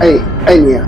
အဲ့အဲ့နေရ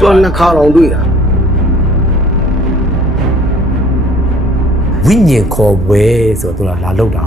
တော့နှစ်ခါတော့တွေ့တာ ဝိညာဉ်ခေါ်ပွဲဆိုတော့သူကလာလောက်တာ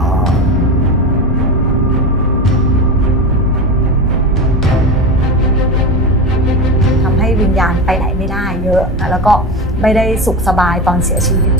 ทำให้วิญญาณไปไหนไม่ได้เยอะนะแล้วก็ไม่ได้สุขสบายตอนเสียชีวิต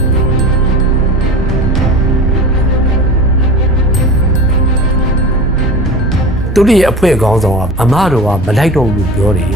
သူတို့ရဲ့အဖွဲ့ခေါင်းဆောင်ကအမတော်ကမလိုက်တော့ဘူးပြောတယ်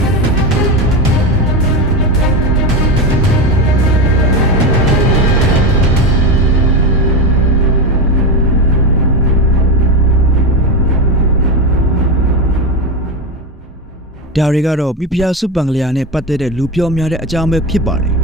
ဒါတွေကတော့မိဖုရားစုပန်ကလျာနဲ့ပတ်သက်တဲ့လူပြောများတဲ့အကြောင်းပဲဖြစ်ပါတယ်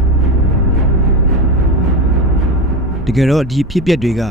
တကယ်တော့ဒီဖြစ်ပျက်တွေက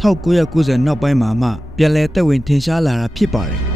1990နောက်ပိုင်းမှာမှပြန်လည်သက်ဝင်ထင်ရှားလာတာဖြစ်ပါတယ်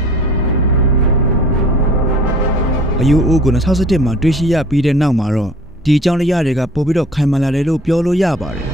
အယူအိုးကို2017မှာတွေ့ရှိရပြီးတဲ့နောက်မှာတော့ဒီအကြောင်းတရားတွေကပို့ပြီးတော့ခိုင်မာလာတယ်လို့ပြောလို့ရပါတယ်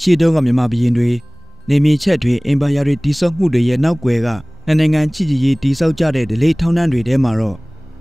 ရှေ့တုန်းကမြန်မာပြည်ရင်တွေနေမြေချက်တွေအင်ပါယာတွေတိစောက်မှုတွေရဲ့နောက်ွယ်ကနှစ်နိုင်ငံချစ်ကြည်ရေးတိစောက်ကြတဲ့ဒလေးထောင်းနှန်းတွေထဲမှာတော့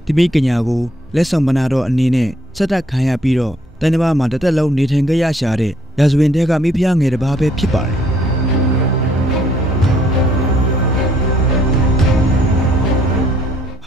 ဒီမိကညာကိုလက်ဆောင်မနာတော့အနေနဲ့စက်တက်ခံရပြီးတော့တန်တဘာမှာတစ်သက်လုံးနေထိုင်ကြရရှာတဲ့ရာဇဝင်တဲကမိဖုရားငယ်တစ်ပါးပဲဖြစ်ပါတယ်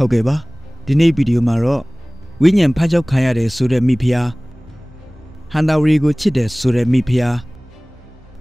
ဟုတ်ကဲ့ပါဒီနေ့ဗီဒီယိုမှာတော့ဝိညာဉ်ဖတ်ချောက်ခံရတယ်ဆိုတဲ့မိဖုရားဟန်တာဝရီကိုချစ်တယ်ဆိုတဲ့မိဖုရား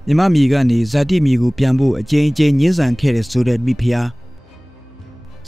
မြမမီကနေဇာတိမီကိုပြန်ဖို့အကျဉ်းချင်းညှင်းဆန်ခဲ့တဲ့ဆိုတဲ့မိဖုရား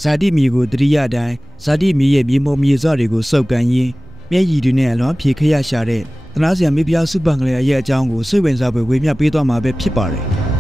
ဇာတိမီကိုတတိယတိုင်းဇာတိမီရဲ့မြေမုံမြေစော့တွေကိုစုပ်ကန်ရင်းမျက်ရည်တွေနဲ့အလွန်ဖြေခရရှာတဲ့သနာစရာမိဖုရားစုပန်ကလေးရဲ့အကြောင်းကိုစိတ်ဝင်စားဖို့ဝေမျှပေးသွားမှာပဲဖြစ်ပါတယ်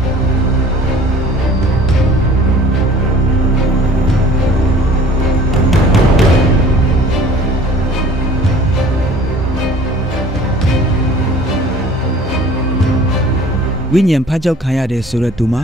ဝိညာဉ်ဖတ်ကြောက်ခံရတယ်ဆိုတဲ့သူမှာ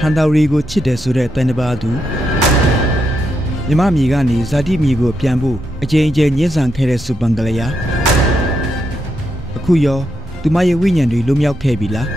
ဟန်တာရီကိုချစ်တယ်ဆိုတဲ့တန်တပါသူမြမမီကနေဇာတိမီကိုပြန်ဖို့အကျဉ်းကျဉ်းညှင်းဆန်ခဲ့တဲ့စူပန်ကလေးယာအခုရောသူမရဲ့ဝိညာဉ်တွေလွတ်မြောက်ခဲ့ပြီလား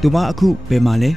သူမအခုဘယ်မှာလဲ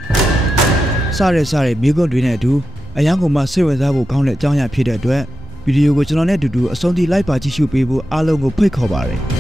စရဲစရဲမိခွန်းတွေနဲ့အတူအရန်ကုန်မှစိတ်ဝင်စားဖို့ကောင်းတဲ့အကြောင်းအရာဖြစ်တဲ့အတွက်ဗီဒီယိုကိုကျွန်တော်နဲ့အတူတူအဆုံးထိလိုက်ပါကြည့်ရှုပေးဖို့အားလုံးကိုဖိတ်ခေါ်ပါတယ်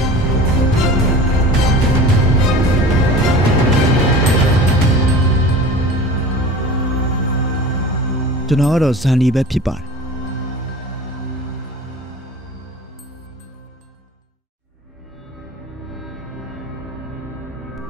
ကျွန်တော်ကတော့ဇန်လီပဲဖြစ်ပါတယ်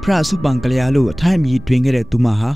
ဖရစုပန်ကလျာလို့အထိုင်းအမီတွင်ခဲ့တဲ့သူမဟာ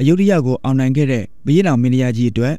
အယုဒ္ဓယကိုအောင်နိုင်ခဲ့တဲ့ဘုရင်တော်မင်းတရားကြီးအတွက်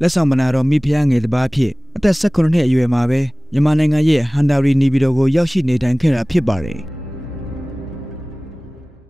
လက်ဆောင်မနာတော်မိဖုရားငယ်တစ်ပါးဖြစ်အသက်16နှစ်အရွယ်မှာပဲမြန်မာနိုင်ငံရဲ့ဟန်တာရီနီဗီတိုကိုရောက်ရှိနေထိုင်ခဲ့တာဖြစ်ပါတယ်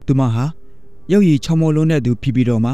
သူမဟာရုပ်ရည်ချောမောလုံးတဲ့သူဖြစ်ပြီးတော့မှ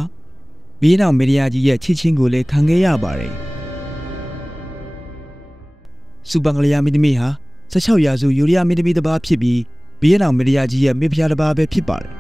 ဘီးနောင်မေရီယာကြီးရဲ့ချစ်ချင်းကိုလည်းခံခဲ့ရပါတယ်။စူပန်ကလျာမီတမီဟာ16ရာစုယူရီးယားမီတမီတစ်ပါးဖြစ်ပြီးဘီးနောင်မေရီယာကြီးရဲ့မိဖုရားတစ်ပါးပဲဖြစ်ပါတယ်။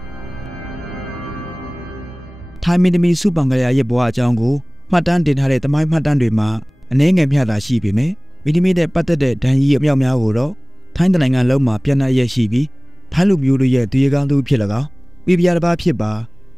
ထိုင်းမီတမီစူပန်ကလျာရဲ့ဘဝအကြောင်းကိုမှတ်တမ်းတင်ထားတဲ့သမိုင်းမှတ်တမ်းတွေမှာအနည်းငယ်မျှသာရှိပေမယ့်မီတမီတဲ့ပတ်သက်တဲ့ဒဏ်ကြီးအမြောက်များကိုတော့ထိုင်းတနိုင်ငံလုံးမှာပြန်နှံ့ရရှိပြီးထိုင်းလူမျိုးတို့ရဲ့တရေကောင်းသူဖြစ်၎င်းမိဖုရားတစ်ပါးဖြစ်ပါ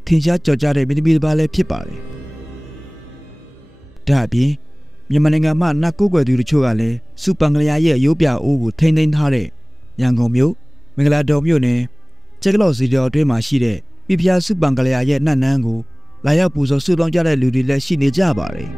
ထင်ရှားကြော်ကြားတဲ့မင်းသမီးတစ်ပါးလည်းဖြစ်ပါတယ်။ဒါအပြင်မြန်မာနိုင်ငံမှာနတ်ကိုကွယ်သူတို့ချို့ကလည်းစူပန်ကလျာရဲ့ရိုးပြအိုးကိုထိမ့်သိမ်းထားတဲ့ရန်ကုန်မြို့မင်္ဂလာတော်မြို့နယ်ကျက်ကလော့စီတော်အတွင်းမှာရှိတဲ့ပြပြစူပန်ကလျာရဲ့နှံ့နှန်းကိုလာရောက်ပူဇော်ဆုတောင်းကြတဲ့လူတွေလည်းရှိနေကြပါတယ်။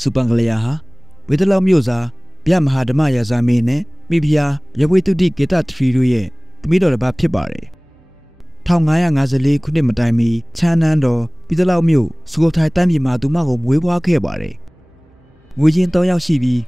စူပန်ကလျာဟာဝေဒလောက်မြို့စာဗျမဟာဓမ္မရာဇာမင်းနဲ့မိဖုရားရဝေတုတိကေတထရီတို့ရဲ့သမီးတော်တစ်ပါးဖြစ်ပါတယ်။ 1554ခုနှစ်မတိုင်မီချမ်းနန်းတော်ပြည်သလောက်မြို့စကိုထိုင်တန်းပြည်မှာသူမကိုမွေးဖွားခဲ့ပါတယ်။ငွေချင်း၃ယောက်ရှိပြီး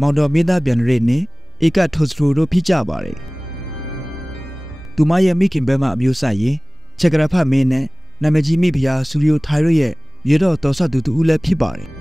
မောင်တော်မင်းသားပြန်ရဲနဲ့ဧကထိုစထရိုတို့ဖြစ်ကြပါတယ်။သူမရဲ့မိခင်ဘက်မှအမျိုးဆက်ရင်ချက်ကရဖတ်မင်းနဲ့နာမည်ကြီးမိဖုရားစူရီယိုထိုင်ရိုရဲ့မြေတော်တော်ဆက်သူတူဦးလည်းဖြစ်ပါတယ်။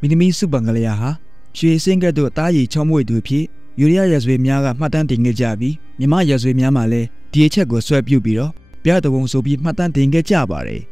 မီနီမီစုပန်ကလေးဟာရွှေစင်းကဲ့သို့တားရီချောမွေသူဖြစ်ယူရီးယားရဇွေများကမှတ်တမ်းတင်ခဲ့ကြပြီး မြမရဇွေများမှာလည်းဒီအချက်ကိုဆွဲပြုတ်ပြီးတော့ပြတဝုံဆိုပြီးမှတ်တမ်းတင်ခဲ့ကြပါတယ်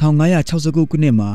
1569ခုနှစ်မှာ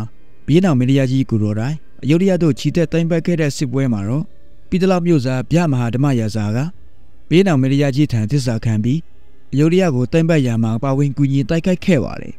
ဘီးနောင်မင်းရကြီးကိုရိုတိုင်းအယုဒ္ဓယသို့ခြိတက်တိုင်းပတ်ခဲ့တဲ့စစ်ပွဲမှာတော့ပြီးတလောက်မြို့စားဗျမဟာဓမ္မရာဇာကဘေးနောင်မေရိယာကြီးထံသစ္စာခံပြီးအယုဒိယကိုတိုင်ပတ်ရာမှာပါဝင်ကူညီတိုက်ခိုက်ခဲ့ပါတယ်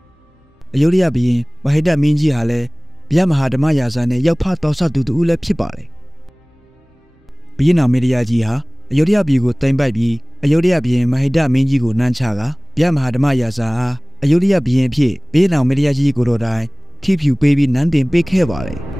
။အယုဒိယဘီရင်မဟိတမင်းကြီးဟာလည်းဗျမဟာဓမ္မရာဇာနဲ့ရောက်ဖတော်ဆသူတူလည်းဖြစ်ပါတယ်။ဘီရင်နောင်မေရိယာကြီးဟာ အယုဒိယပြည်ကိုတိုင်ပတ်ပြီးအယုဒိယဘီရင်မဟိတမင်းကြီးကိုနမ်းချကဗျမဟာဓမ္မရာဇာဟာအယုဒိယဘီရင်ဖြစ်ဘေးနောင်မေရိယာကြီးကိုတော်တိုင်ထိဖြူပေးပြီးနန်းတင်ပေးခဲ့ပါတယ်။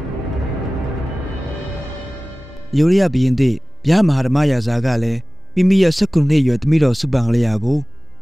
ယိုရီးယားဘီရင်တဲ့ဗျာမဟာဓမ္မရာဇာကလည်းမိမိရဲ့၁၉နှစ်ရွယ်သမီးတော်စုပန်ကလေးယာကို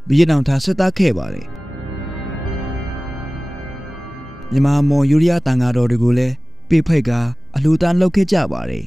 ဘီရင်အောင်ထားဆက်သားခဲ့ပါတယ်မြမမော်ယူရီးယားတန်ဃာတော်တွေကိုလည်းပေဖိတ်ကအလှူဒါန်းလုပ်ခဲ့ကြပါတယ်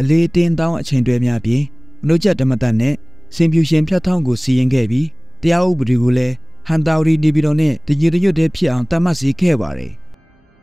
အလေးတင်းတောင်းအချိန်တွေများပြင်မနုချက်ဓမ္မတန်နဲ့စင်ဖြူရှင်ဖြတ်ထောင်းကိုစီရင်ခဲ့ပြီးတရားဥပဒေကိုလည်းဟန်တာဝရီနေပြည်တော်နဲ့တညီတညွတ်တည်းဖြစ်အောင်တတ်မှတ်စီခဲ့ပါတယ်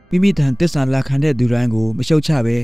မိမိထံတစ္ဆာလာခံတဲ့သူတိုင်းကိုမရှုတ်ချပဲ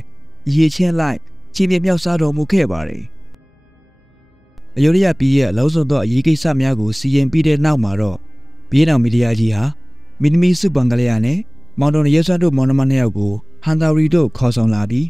ရေချင်းလိုက်ချင်းပြမြောက်စားတော်မူခဲ့ပါတယ်။အယုဒယပြည်ရဲ့အလုံးစုံသောအရေးကိစ္စများကိုစီရင်ပြီးတဲ့နောက်မှာတော့ပြည်တော်မီဒီယာကြီးဟာမီနမီစုပန်ကလေးယာနဲ့မောင်တော်ရဲဆွမ်းတို့မောင်နှမနှစ်ယောက်ကိုဟန်တာရီတို့ခေါ်ဆောင်လာပြီး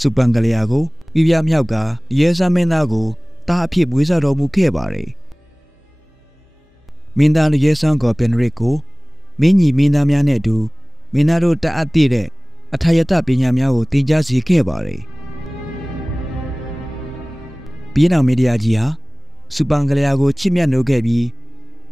စုပန်ကလေးယာကိုပြပြမြောက်ကရဲဆွမ်းမင်းသားကိုတားအဖြစ်မွေးစားတော်မူခဲ့ပါတယ်။မင်းသားရဲဆွမ်းကောပင်ရစ်ကိုမင်းညီမင်းသားများနဲ့အတူမင်းသားတို့တအပ်တည်တဲ့အထာယတပညာများကိုသင်ကြားစီခဲ့ပါတယ်။ပြည်တော်မီဒီယာကြီးဟာစူပန်ကလျာကိုချစ်မြတ်နိုးခဲ့ပြီး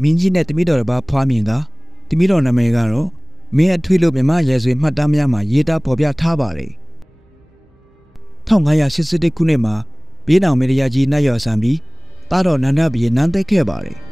မင်းကြီးနဲ့တမိတော်တစ်ပါးဖွားမြင်ကတမိတော်နာမည်ကတော့မင်းအထွေးလို့မြမရဲဆွေမှတ်တမ်းများမှာရေးသားဖော်ပြထားပါတယ်။ 1581ခုနှစ်မှာပြည်တော်မီဒီယာကြီးနတ်ရော်ဆန်ပြီးတာတော်နန္ဒဘီနန်းသက်ခဲ့ပါတယ်။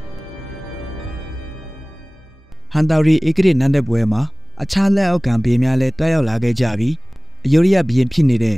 ဟန်တာရီဧကရနန္ဒပွဲမှာအခြားလက်အောက်ကံဘေးများလည်းတွားရောက်လာခဲ့ကြပြီးအယိုရိယဘီရင်ဖြစ်နေတဲ့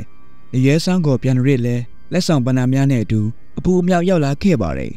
ရဲဆန်းကိုပြန်ရစ်လည်းလက်ဆောင်ပဏာများနဲ့အတူအပူအမြောက်ရောက်လာခဲ့ပါတယ်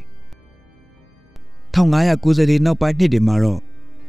1590နောက်ပိုင်းနှစ်တွေမှာတော့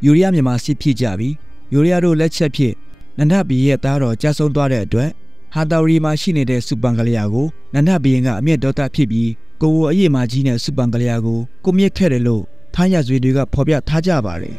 ယူရီးယားမြန်မာစစ်ဖြစ်ကြပြီးယူရီးယားတို့လက်ချက်ဖြစ်နန္ဒဘီရဲ့သားတော်ကြာဆုံးသွားတဲ့အတွက် ဟာတာရီမှာရှိနေတဲ့စူပန်ကလျာကိုနန္ဒဘီရင်ကအမျက်ဒေါသဖြစ်ပြီးကိုဝအရေးမကြီးနဲ့စူပန်ကလျာကိုကိုမြင့်ခဲ့တယ်လို့ထားရဆွေတွေကဖော်ပြထားကြပါတယ်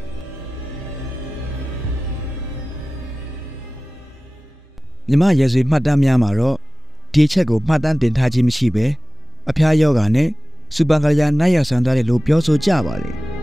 မြမရဲဆွေမှတ်တမ်းများမှာတော့ဒီချက်ကိုမှတ်တမ်းတင်ထားခြင်းမရှိပဲအဖျားယောဂါနဲ့စူပန်ကလျာနိုင်ရဆန်သားတယ်လို့ပြောဆိုကြပါလေ။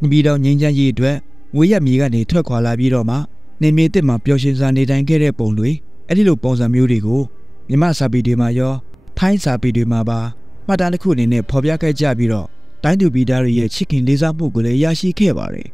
မိဘတော်ငင်းချမ်းကြီးအတွက်ငွေရမြေကနေထွက်ခွာလာပြီးတော့မှ နေမြေတစ်မှာပျော်ရွှင်စွာနေထိုင်ခဲ့တဲ့ပုံတွေအဲ့ဒီလိုပုံစံမျိုးတွေကိုမြမစာပေတွေမှာရောထိုင်းစာပေတွေမှာပါမှတ်တမ်းတစ်ခုအနေနဲ့ဖော်ပြခဲ့ကြပြီးတော့တိုင်းသူပြည်သားတွေရဲ့ချစ်ခင်လေးစားမှုကိုလည်းရရှိခဲ့ပါတယ်။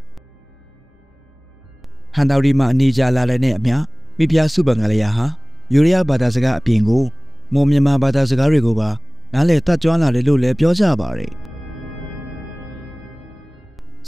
ဟန်တော်ရီမှာအနေကြလာတဲ့အမျှမိဖုရားစုပန်ကလေးဟာယူရီးယားဘာသာစကားအပြင်ကိုမွန်မြန်မာဘာသာစကားတွေကိုပါနားလည်တတ်ကြွလာတယ်လို့လည်းပြောကြပါတယ်။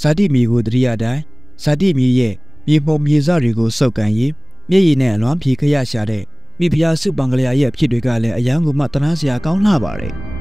ဇာတိမီကိုတရိယာတိုင်းဇာတိမီရဲ့ မြေမှုံမြေစတွေကိုစုပ်ကန်ရင်မျက်ရည်နဲ့အလွမ်းဖြေခရရှာတဲ့မိဖုရားစုပန်ကလေးရဲ့ဖြစ်တွေကလည်းအယံကိုမှတနာစရာကောင်းလှပါတယ်။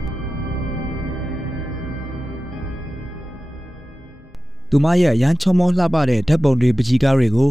သူမရဲ့ရမ်းချုံမောလှပတဲ့ဓာတ်ပုံတွေပကြီးကားတွေကို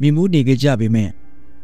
မြင်မှုနေကြကြပေမဲ့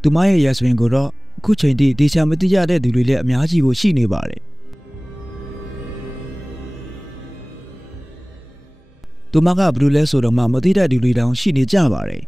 သူမရဲ့ရဆွင်ကိုတော့အခုချိန်ထိတေချာမတိရတဲ့သူတွေလည်းအများကြီးကိုရှိနေပါတယ်သူမကဘယ်လိုလဲဆိုတော့မှမသိတဲ့သူတွေတောင်ရှိနေကြပါတယ်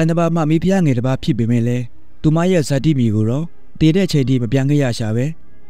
တန်တပါမှမိဖုရားငယ်တပါဖြစ်ပေမဲ့လည်းသူမရဲ့ဇာတိမီကိုတော့တည်တဲ့ချိန်ထိမပြန်ခဲ့ရရှာပဲ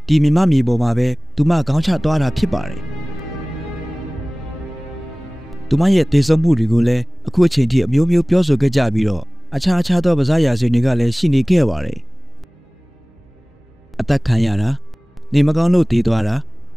ဒီမြမမီပေါ်မှာပဲသူမခေါင်းချသွားတာဖြစ်ပါတယ်သူမရဲ့တေဆုံးမှုတွေကိုလည်းအခုအချိန်ထိအမျိုးမျိုးပြောဆိုခဲ့ကြပြီးတော့အခြားအခြားသောဗဇာရာဇဝင်တွေကလည်းရှိနေခဲ့ပါတယ်အသက်ခံရတာနေမကောင်းလို့တည်သွားတာ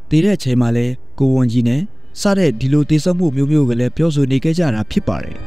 တည်တဲ့အချိန်မှာလဲကိုဝန်ကြီးနဲ့စတဲ့ဒီလိုတေဆုံးမှုမျိုးမျိုးကလည်းပြောဆိုနေခဲ့ကြတာဖြစ်ပါတယ်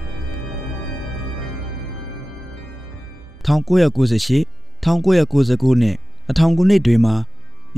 1998 1999နဲ့2000ခုနှစ်တွေမှာ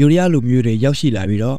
ယူရီးယားလူမျိုးတွေရောက်ရှိလာပြီးတော့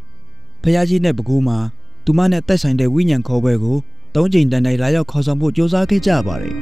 ဖျားကြီးနဲ့ပကူးမှာသူမနဲ့တိုက်ဆိုင်တဲ့ဝိညာဉ်ခေါ်ပွဲကိုသုံးချိန်တန်တိုင်လာရောက်ခေါ်ဆောင်ဖို့ကြိုးစားခဲ့ကြပါတယ်။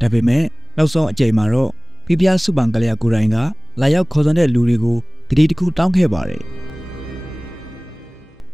ဒါပေမဲ့နောက်ဆုံးအကြိမ်မှာတော့ပြပြစုပန်ကလေးကိုရိုင်းကလာရောက်ခေါ်ဆောင်တဲ့လူတွေကိုဂတိတစ်ခုတောင်းခဲ့ပါတယ်။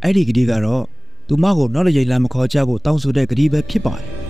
အဲ့ဒီဂတိကတော့သူမကိုနောက်တစ်ချိန်လာမခေါ်ကြဖို့တောင်းဆိုတဲ့ဂတိပဲဖြစ်ပါတယ်။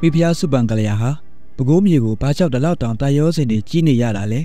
မိဖုရားစုပန်ကလျာဟာပကိုးမြေကိုဘာကြောက်တလောက်တောင်တာရောစင်တွေကြီးနေရတာလဲ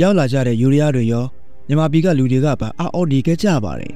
ရောက်လာကြတဲ့ယူရီးယားတွေရောမြန်မာပြည်ကလူတွေကပါအော်ဒီခဲ့ကြပါတယ်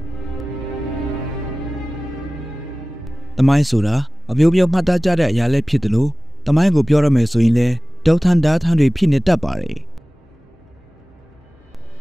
တမိုင်းဆိုတာအမျိုးမျိုးမှတ်သားကြတဲ့အရာလည်းဖြစ်တယ်လို့တမိုင်းကိုပြောရမယ်ဆိုရင်လည်းဒေါက်ထန်ဒါထန်တွေဖြစ်နေတတ်ပါတယ်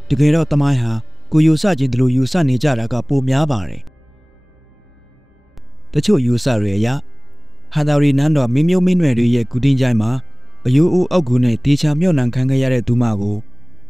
တကယ်တော့တမိုင်းဟာကိုယူဆခြင်းတလို့ယူဆနေကြတာကပိုများပါတယ်တချို့ယူဆတွေအရ ဟန်တာရီနန်းတော်မင်းမျိုးမင်းနွယ်တွေရဲ့ဂူတင်ကြိုင်းမှာအယိုးအိုးအောက်ကူနဲ့တေချာမြော့နှံခံခဲ့ရတဲ့သူမကို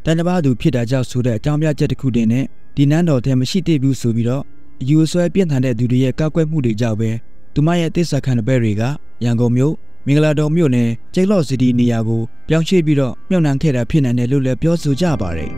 တန်တပါသူဖြစ်တာကြောင့်ဆိုတဲ့အကြောင်းပြချက်တစ်ခုတည်းနဲ့ဒီနန်းတော်ထဲမရှိသေးဘူးဆိုပြီးတော့အယူဆွဲပြန့်ထန်တဲ့သူတွေရဲ့ကောက်ကွက်မှုတွေကြောင့်ပဲသူမရဲ့တစ္ဆာခံတဲ့ဘက်တွေကရန်ကုန်မြို့မင်္ဂလာတော်မြို့နယ်ကျိတ်လော့စီတီနေရာကိုပြောင်းရွှေ့ပြီးတော့မြောက်နှံခဲ့တာဖြစ်နိုင်တယ်လို့လည်းပြောဆိုကြပါတယ်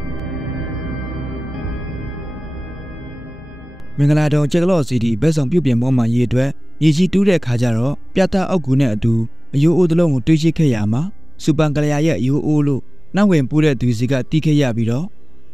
မင်္ဂလာတော်ကျက်ကလော့စီတီဘက်ဆောင်ပြုတ်ပြင်မောမှရေးအတွက် ရေကြီးတူးတဲ့ခါကျတော့ပြတ်သားအောက်ကူနဲ့အတူအယိုးအိုးတစ်လုံးကိုတွေးရှိခဲ့ရမှာစူပန်ကလျာရဲ့အယိုးအိုးလို့နောက်ဝင်ပူးတဲ့သူစီကတီးခဲ့ရပြီးတော့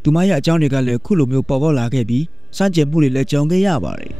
သူမရဲ့အကြောင်းတွေကလည်းခုလိုမျိုးပေါ်ပေါက်လာခဲ့ပြီးစန့်ကျင်မှုတွေလည်းကြုံခဲ့ရပါတယ်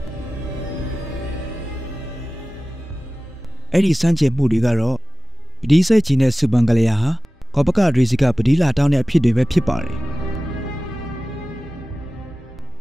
အဲ့ဒီစန့်ကျင်မှုတွေကတော့ပဒီစိတ်ကြီးနဲ့စူပန်ကလျာဟာကောပကဒရီစီကပဒီလာတောင်းတဲ့အဖြစ်တွေပဲဖြစ်ပါတယ်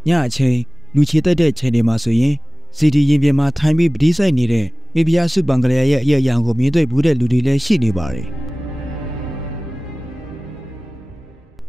ညအချိန်လူချေတက်တဲ့ချိန်တွေမှာဆိုရင် စီဒီရင်ပြင်မှာထိုင်ပြီးပဒီဆိုင်နေတဲ့မိဖုရားစုပန်ကလေးရဲ့အရက်ရောင်ကိုမြင်တွေ့ဘူးတဲ့လူတွေလည်းရှိနေပါတယ်။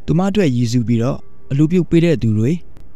သူမအတွက်ရည်စူးပြီးတော့အလူပြုတ်ပေးတဲ့သူတွေ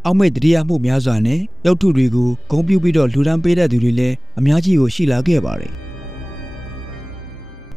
အောက်မဲ့တတိယမှုများစွာနဲ့ရုပ်ထုတွေကိုဂုံပြုတ်ပြီးတော့လူဒန်းပေးတဲ့သူတွေလည်းအများကြီးကိုရှိလာခဲ့ပါတယ်။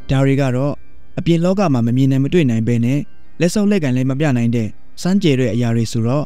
ဒါတွေကတော့အပြင်လောကမှာမမြင်နိုင်မတွေ့နိုင်ပဲနဲ့လက်စုပ်လက်ကန်လည်းမပြနိုင်တဲ့စမ်းကြဲတဲ့အရာတွေဆိုတော့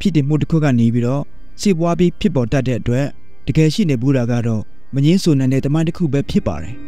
ဖြစ်တည်မှုတစ်ခုကနေပြီးတော့စစ်ပွားပြီးဖြစ်ပေါ်တတ်တဲ့အတွက် တကယ်ရှိနေဘူးတာကတော့မငင်းဆိုနိုင်တဲ့တမိုင်းတစ်ခုပဲဖြစ်ပါတယ်။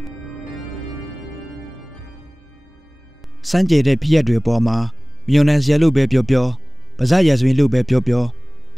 စမ်းကြဲတဲ့ဖြစ်ရက်တွေပေါ်မှာမြုံနန်စရလို့ပဲပြောပြောပါဇက်ရဇဝင်လို့ပဲပြောပြော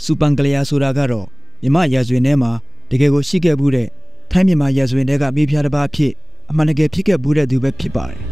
စူပန်ကလျာဆိုတာကတော့မြမရဇဝင်ထဲမှာတကယ်ကိုရှိခဲ့ဘူးတဲ့ထိုင်းမြန်မာရဇဝင်တွေကမိဖုရားတစ်ပါးဖြစ်အမှန်တကယ်ဖြစ်ခဲ့ဘူးတဲ့သူပဲဖြစ်ပါတယ်။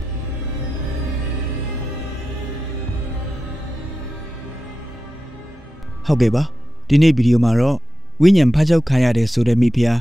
ဟုတ်ကဲ့ပါဒီနေ့ဗီဒီယိုမှာတော့ ဝိညာဉ်ဖတ်ချုပ်ခံရတယ်ဆိုတဲ့မိဖုရား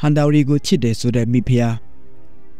ဟန်တာရီကိုချစ်တယ်ဆိုတဲ့မိဖုရား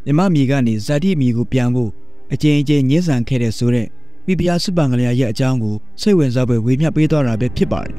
မြမမိကနေဇာတိမိကိုပြန်ဖို့အကျဉ်းအကျဉ်းညှင်းဆန်ခဲ့တဲ့ဆိုတဲ့မိဖုရားစုပန်ကလေးရဲ့အကြောင်းကိုစိတ်ဝင်စားပွဲဝေမျှပေးသွားတာပဲဖြစ်ပါတယ်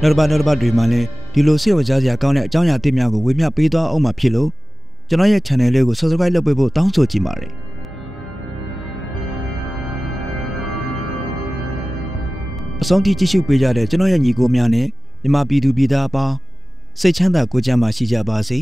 နောက်တစ်ပတ်နောက်တစ်ပတ်တွေမှာလည်းဒီလိုစိတ်ဝင်စားစရာကောင်းတဲ့အကြောင်းအရာသစ်များကိုဝေမျှပေးသွားအောင်မှာဖြစ်လို့ကျွန်တော်ရဲ့ channel လေးကို subscribe လုပ်ပေးဖို့တောင်းဆိုကြည့်ပါတယ် အဆုံးထိကြည့်ရှုပေးကြတဲ့ကျွန်တော်ရဲ့ညီကိုများနဲ့မြမပြည်သူပြည်သားအပေါင်းစိတ်ချမ်းသာကိုယ်ကျန်းမာရှိကြပါစေ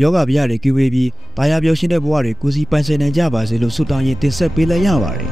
ယောဂဗျာတွေကီဝေးပြီးတာယာပြောရှင်းတဲ့ဘဝတွေကိုစီပိုင်ဆိုင်နိုင်ကြပါစေလို့ဆုတောင်းရင်တင်ဆက်ပေးလိုက်ရပါတယ်